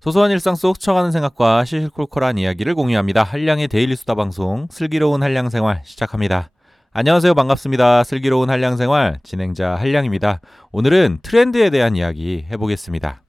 소소한 일상 속 스쳐가는 생각과 시시콜콜한 이야기를 공유합니다. 한량의 데일리 수다 방송 슬기로운 한량 생활 시작합니다. 안녕하세요. 반갑습니다. 슬기로운 한량 생활 진행자 한량입니다. 오늘은 트렌드에 대한 이야기 해보겠습니다.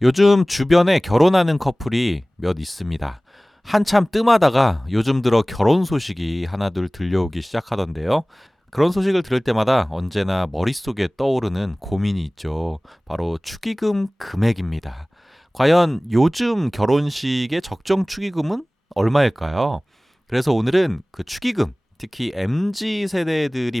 요즘 주변에 결혼하는 커플이 몇 있습니다. 한참 뜸하다가 요즘 들어 결혼 소식이 하나둘 들려오기 시작하던데요. 그런 소식을 들을 때마다 언제나 머릿속에 떠오르는 고민이 있죠. 바로 축의금 금액입니다. 과연 요즘 결혼식의 적정 축의금은 얼마일까요? 그래서 오늘은 그 축의금, 특히 MZ 세대들이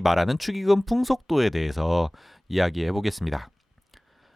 말하는 축의금 풍속도에 대해서 이야기해 보겠습니다.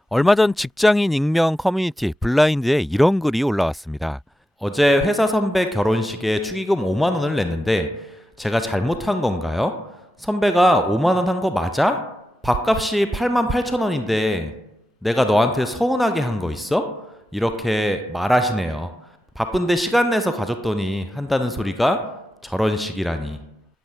얼마 전 직장인 익명 커뮤니티 블라인드에 이런 글이 올라왔습니다. 어제 회사 선배 결혼식에 축의금 5만 원을 냈는데 제가 잘못한 건가요? 선배가 5만 원 한 거 맞아? 밥값이 8만 8천 원인데 내가 너한테 서운하게 한 거 있어? 이렇게 말하시네요. 바쁜데 시간 내서 가졌더니 한다는 소리가 저런 식이라니.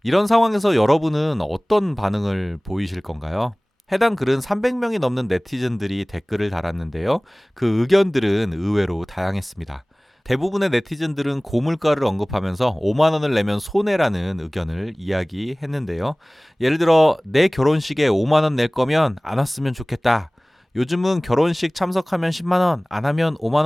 이런 상황에서 여러분은 어떤 반응을 보이실 건가요? 해당 글은 300명이 넘는 네티즌들이 댓글을 달았는데요. 그 의견들은 의외로 다양했습니다. 대부분의 네티즌들은 고물가를 언급하면서 5만 원을 내면 손해라는 의견을 이야기했는데요. 예를 들어 내 결혼식에 5만 원 낼 거면 안 왔으면 좋겠다. 요즘은 결혼식 참석하면 10만 원, 안 하면 5만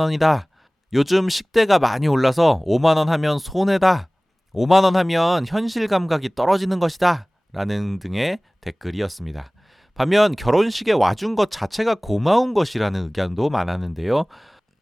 원이다. 요즘 식대가 많이 올라서 5만 원 하면 손해다. 5만 원 하면 현실 감각이 떨어지는 것이다. 라는 등의 댓글이었습니다. 반면 결혼식에 와준 것 자체가 고마운 것이라는 의견도 많았는데요.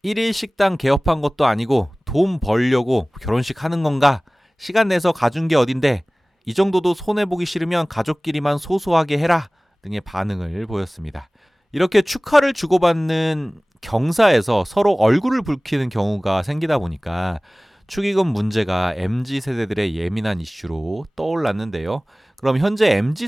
1일 식당 개업한 것도 아니고 돈 벌려고 결혼식 하는 건가? 시간 내서 가준 게 어딘데? 이 정도도 손해보기 싫으면 가족끼리만 소소하게 해라. 등의 반응을 보였습니다. 이렇게 축하를 주고받는 경사에서 서로 얼굴을 붉히는 경우가 생기다 보니까 축의금 문제가 MZ 세대들의 예민한 이슈로 떠올랐는데요. 그럼 현재 MZ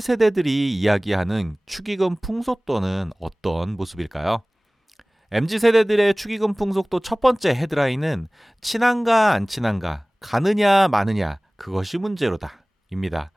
세대들이 이야기하는 축의금 풍속도는 어떤 모습일까요? MZ 세대들의 축의금 풍속도 첫 번째 헤드라인은 친한가 안 친한가, 가느냐 마느냐 그것이 문제로다. 입니다.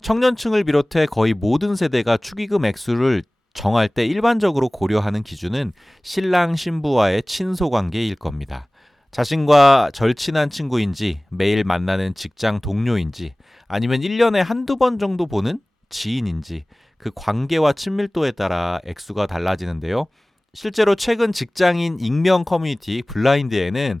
청년층을 비롯해 거의 모든 세대가 축의금 액수를 정할 때 일반적으로 고려하는 기준은 신랑 신부와의 친소 관계일 겁니다. 자신과 절친한 친구인지 매일 만나는 직장 동료인지 아니면 1년에 한두 번 정도 보는 지인인지 그 관계와 친밀도에 따라 액수가 달라지는데요. 실제로 최근 직장인 익명 커뮤니티 블라인드에는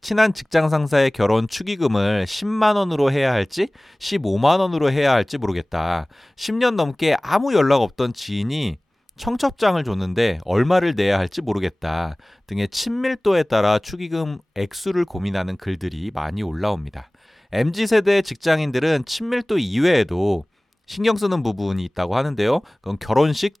친한 직장 상사의 결혼 축의금을 10만 원으로 해야 할지 15만 원으로 해야 할지 모르겠다. 10년 넘게 아무 연락 없던 지인이 청첩장을 줬는데 얼마를 내야 할지 모르겠다 등의 친밀도에 따라 축의금 액수를 고민하는 글들이 많이 올라옵니다. MZ 세대 직장인들은 친밀도 이외에도 신경 쓰는 부분이 있다고 하는데요. 그건 결혼식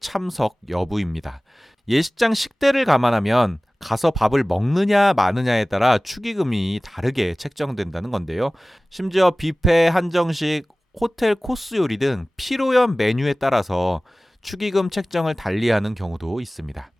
참석 여부입니다. 예식장 식대를 감안하면 가서 밥을 먹느냐 마느냐에 따라 축의금이 다르게 책정된다는 건데요. 심지어 뷔페, 한정식, 호텔 코스 요리 등 필요연 메뉴에 따라서 축의금 책정을 달리하는 경우도 있습니다.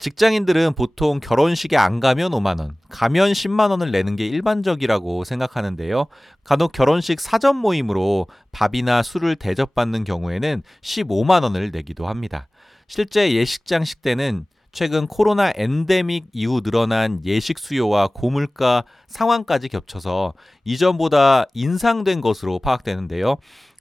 직장인들은 보통 결혼식에 안 가면 5만 원, 가면 10만 원을 내는 게 일반적이라고 생각하는데요. 간혹 결혼식 사전 모임으로 밥이나 술을 대접받는 경우에는 15만 원을 내기도 합니다. 실제 예식장 식대는 최근 코로나 엔데믹 이후 늘어난 예식 수요와 고물가 상황까지 겹쳐서 이전보다 인상된 것으로 파악되는데요.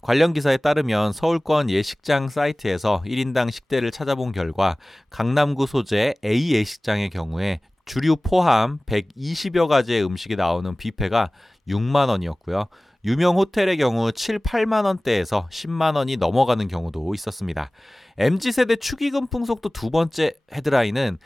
관련 기사에 따르면 서울권 예식장 사이트에서 1인당 식대를 찾아본 결과 강남구 소재 A 예식장의 경우에 주류 포함 120여 가지의 음식이 나오는 뷔페가 6만 원이었고요. 유명 호텔의 경우 7, 8만 원대에서 10만 원이 넘어가는 경우도 있었습니다. MZ세대 축의금 풍속도 두 번째 헤드라인은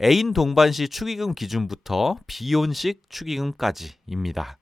애인 동반 시 축의금 기준부터 비혼식 축의금까지입니다.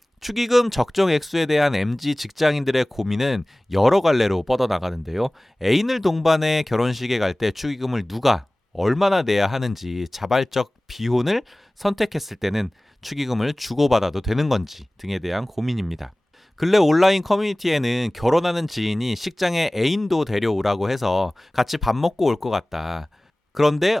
축의금 적정 액수에 대한 MZ 직장인들의 고민은 여러 갈래로 뻗어나가는데요. 애인을 동반해 결혼식에 갈 때 축의금을 누가 얼마나 내야 하는지 자발적 비혼을 선택했을 때는 축의금을 주고받아도 되는 건지 등에 대한 고민입니다. 근래 온라인 커뮤니티에는 결혼하는 지인이 식장에 애인도 데려오라고 해서 같이 밥 먹고 올 것 같다. 그런데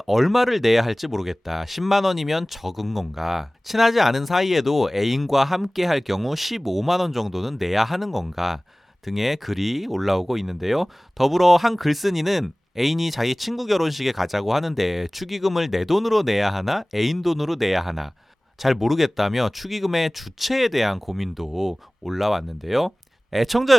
얼마를 내야 할지 모르겠다. 10만 원이면 적은 건가? 친하지 않은 사이에도 애인과 함께 할 경우 15만 원 정도는 내야 하는 건가? 등의 글이 올라오고 있는데요. 더불어 한 글쓴이는 애인이 자기 친구 결혼식에 가자고 하는데 축의금을 내 돈으로 내야 하나 애인 돈으로 내야 하나 잘 모르겠다며 축의금의 주체에 대한 고민도 올라왔는데요. 애청자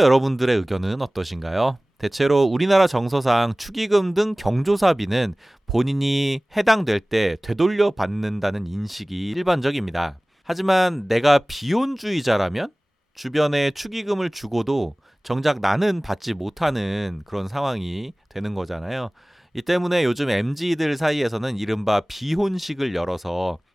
여러분들의 의견은 어떠신가요? 대체로 우리나라 정서상 축의금 등 경조사비는 본인이 해당될 때 되돌려 받는다는 인식이 일반적입니다. 하지만 내가 비혼주의자라면 주변에 축의금을 주고도 정작 나는 받지 못하는 그런 상황이 되는 거잖아요. 이 때문에 요즘 MZ들 사이에서는 이른바 비혼식을 열어서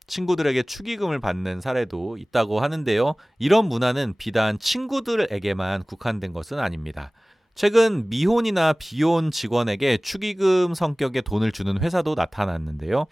친구들에게 축의금을 받는 사례도 있다고 하는데요. 이런 문화는 비단 친구들에게만 국한된 것은 아닙니다. 최근 미혼이나 비혼 직원에게 축의금 성격의 돈을 주는 회사도 나타났는데요.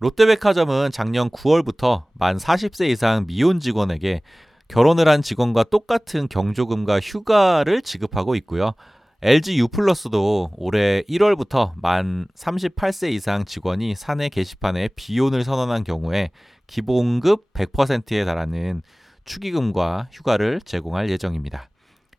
롯데백화점은 작년 9월부터 만 40세 이상 미혼 직원에게 결혼을 한 직원과 똑같은 경조금과 휴가를 지급하고 있고요. LG U+도 올해 1월부터 만 38세 이상 직원이 사내 게시판에 비혼을 선언한 경우에 기본급 100%에 달하는 축의금과 휴가를 제공할 예정입니다.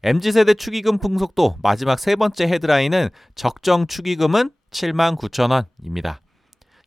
MZ세대 축의금 풍속도 마지막 세 번째 헤드라인은 적정 축의금은 7만 9천 원입니다.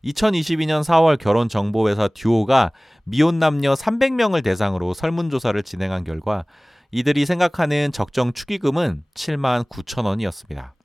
2022년 4월 결혼정보회사 듀오가 미혼 남녀 300명을 대상으로 설문조사를 진행한 결과 이들이 생각하는 적정 축의금은 7만 9천 원이었습니다.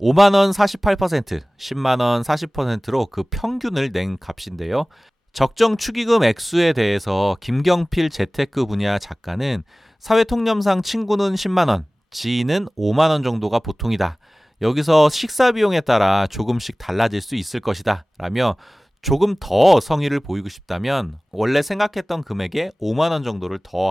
5만 원 48%, 10만 원 40%로 그 평균을 낸 값인데요. 적정 축의금 액수에 대해서 김경필 재테크 분야 작가는 사회통념상 친구는 10만 원, 지인은 5만 원 정도가 보통이다. 여기서 식사 비용에 따라 조금씩 달라질 수 있을 것이다. 라며 조금 더 성의를 보이고 싶다면 원래 생각했던 금액에 5만 원 정도를 더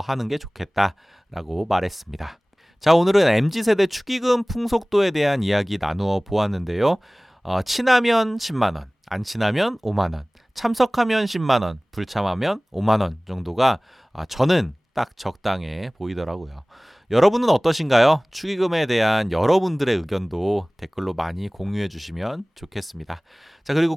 하는 게 좋겠다 라고 말했습니다. 자, 오늘은 MZ세대 축의금 풍속도에 대한 이야기 나누어 보았는데요. 어, 친하면 10만 원, 안 친하면 5만 원, 참석하면 10만 원, 불참하면 5만 원 정도가 아, 저는 딱 적당해 보이더라고요. 여러분은 어떠신가요? 축의금에 대한 여러분들의 의견도 댓글로 많이 공유해 주시면 좋겠습니다. 자, 그리고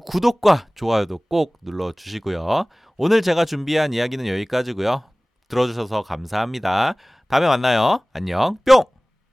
구독과 좋아요도 꼭 눌러 주시고요. 오늘 제가 준비한 이야기는 여기까지고요. 들어주셔서 감사합니다. 다음에 만나요. 안녕. 뿅!